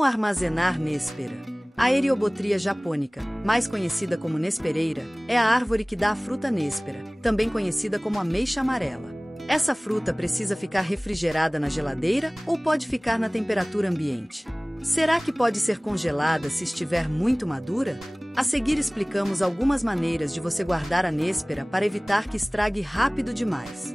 Como armazenar néspera? A Eriobotria japônica, mais conhecida como nespereira, é a árvore que dá a fruta néspera, também conhecida como ameixa amarela. Essa fruta precisa ficar refrigerada na geladeira ou pode ficar na temperatura ambiente? Será que pode ser congelada se estiver muito madura? A seguir explicamos algumas maneiras de você guardar a néspera para evitar que estrague rápido demais.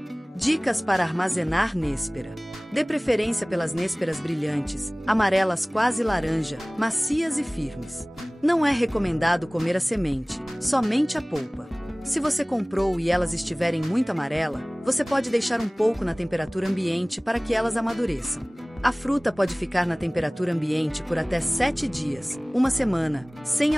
Dicas para armazenar néspera. Dê preferência pelas nésperas brilhantes, amarelas quase laranja, macias e firmes. Não é recomendado comer a semente, somente a polpa. Se você comprou e elas estiverem muito amarela, você pode deixar um pouco na temperatura ambiente para que elas amadureçam. A fruta pode ficar na temperatura ambiente por até 7 dias, uma semana, sem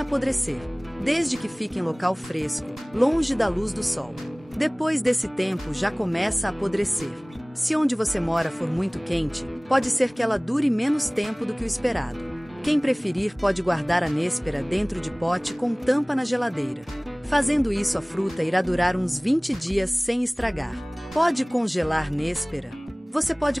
apodrecer, desde que fique em local fresco, longe da luz do sol. Depois desse tempo já começa a apodrecer. Se onde você mora for muito quente, pode ser que ela dure menos tempo do que o esperado. Quem preferir pode guardar a néspera dentro de pote com tampa na geladeira. Fazendo isso, a fruta irá durar uns 20 dias sem estragar. Pode congelar néspera? Você pode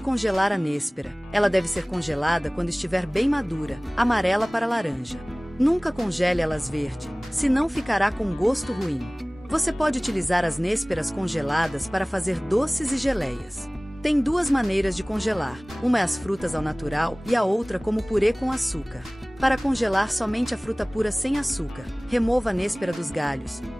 congelar a néspera. Ela deve ser congelada quando estiver bem madura, amarela para laranja. Nunca congele elas verde, senão ficará com gosto ruim. Você pode utilizar as nésperas congeladas para fazer doces e geleias. Tem duas maneiras de congelar: uma é as frutas ao natural e a outra como purê com açúcar. Para congelar somente a fruta pura sem açúcar, remova a néspera dos galhos,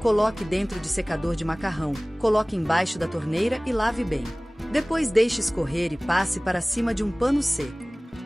coloque dentro de secador de macarrão, coloque embaixo da torneira e lave bem. Depois deixe escorrer e passe para cima de um pano seco.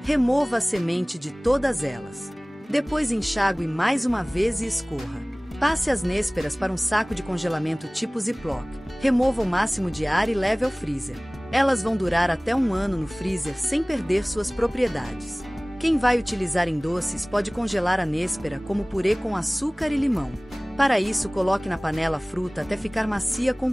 Remova a semente de todas elas. Depois enxague mais uma vez e escorra. Passe as nésperas para um saco de congelamento tipo Ziploc. Remova o máximo de ar e leve ao freezer. Elas vão durar até um ano no freezer sem perder suas propriedades. Quem vai utilizar em doces pode congelar a néspera como purê com açúcar e limão. Para isso, coloque na panela a fruta até ficar macia com um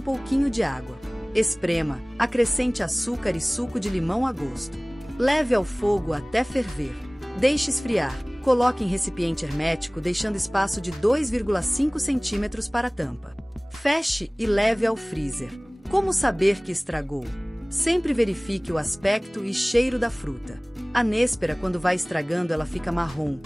pouquinho de água. Esprema, acrescente açúcar e suco de limão a gosto. Leve ao fogo até ferver. Deixe esfriar. Coloque em recipiente hermético, deixando espaço de 2,5 centímetros para a tampa. Feche e leve ao freezer. Como saber que estragou? Sempre verifique o aspecto e cheiro da fruta. A néspera, quando vai estragando, ela fica marrom,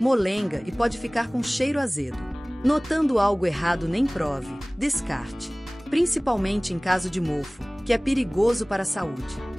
molenga e pode ficar com cheiro azedo. Notando algo errado, nem prove, descarte. Principalmente em caso de mofo, que é perigoso para a saúde.